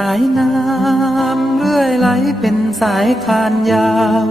สายน้ำเรื่อยไหลเป็นสายทานยาว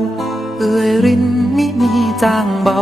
เอ่ยรินมิมีจางเบา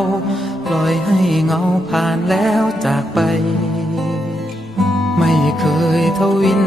ปล่อยให้เงาผ่านแล้วจากไป ไม่เคยทวิน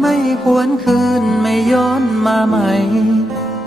ไม่ควรคืนไม่ย้อนมาใหม่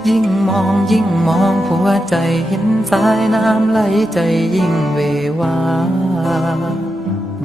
ยิ่งมองยิ่งมองหัวใจเห็นสายน้ำไหลใจยิ่งเววา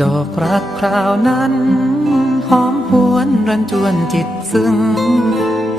ดอกรักคราวนั้นหอม รันจวนจิตซึ้ง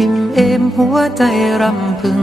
อิ่มเอมหัวใจรำพึง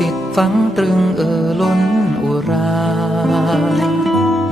ติดฝังตรึงเอ่อล้นอุรา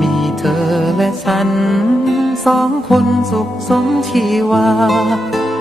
มีเธอและฉัน สองคนสุขสมชีวา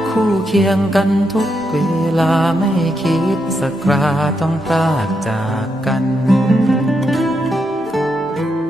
คู่เคียงกันทุกเวลาไม่คิดสักคราต้องพลากจากกัน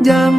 ยัง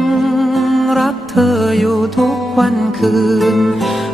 รักเธออยู่ทุกวันคืน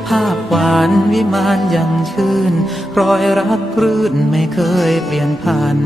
ภาพหวานวิมานยังชื่น รอยรักรื่นไม่เคยเปลี่ยนพัน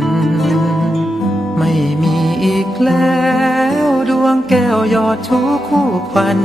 ไม่มีอีกแล้ว ดวงแก้วยอดชูคู่ควัน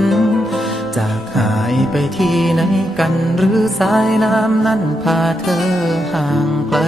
จากหายไปที่ไหนกันหรือสายน้ำนั้นพาเธอห่างไกล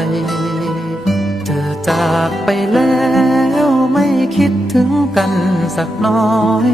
เธอจากไปแล้วไม่คิดถึง สักน้อย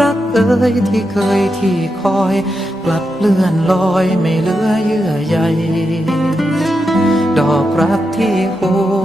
รักเอ่ยที่เคยที่คอย กลับเลื่อนลอยไม่เหลือเยื่อใยดอกรักที่ห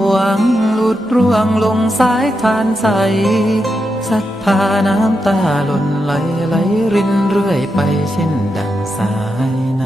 วงหลุดร่วงลงสายทานใสสักพาน้ำตาหล่นไหลไหลรินเรื่อยไปเช่นดังสาย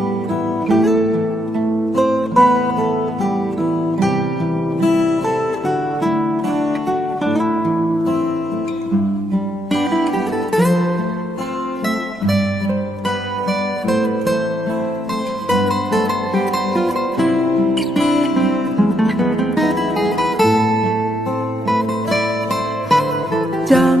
ยัง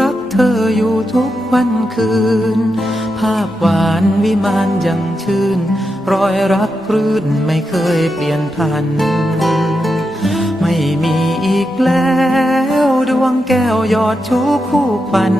รักเธออยู่ทุกวันคืน ภาพหวานวิมานยังชื่น รอยรักรื่นไม่เคยเปลี่ยนพัน ไม่มีอีกแล้วดวงแก้วยอดชูคู่ควัน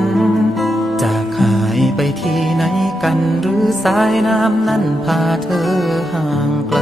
จากหายไปที่ไหนกันหรือสายน้ำนั้นพาเธอห่างไกล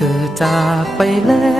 ธอจากไปแล้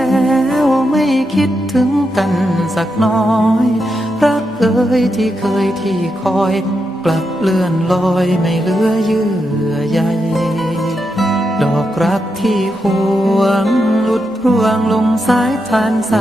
วไม่คิดถึงกันสักน้อยรักเอ่ยที่เคยที่คอย กลับเลื่อนลอยไม่เหลือเยื่อใยดอกรักที่หวงหลุดร่วงลงสายทานใส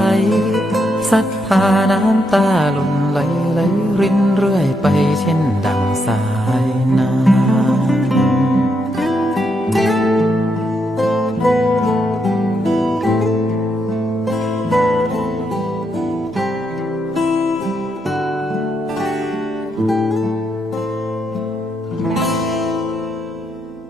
สัดพาน้ำตาหล่นไหลไหลรินเรื่อยไปเช่นดังสาย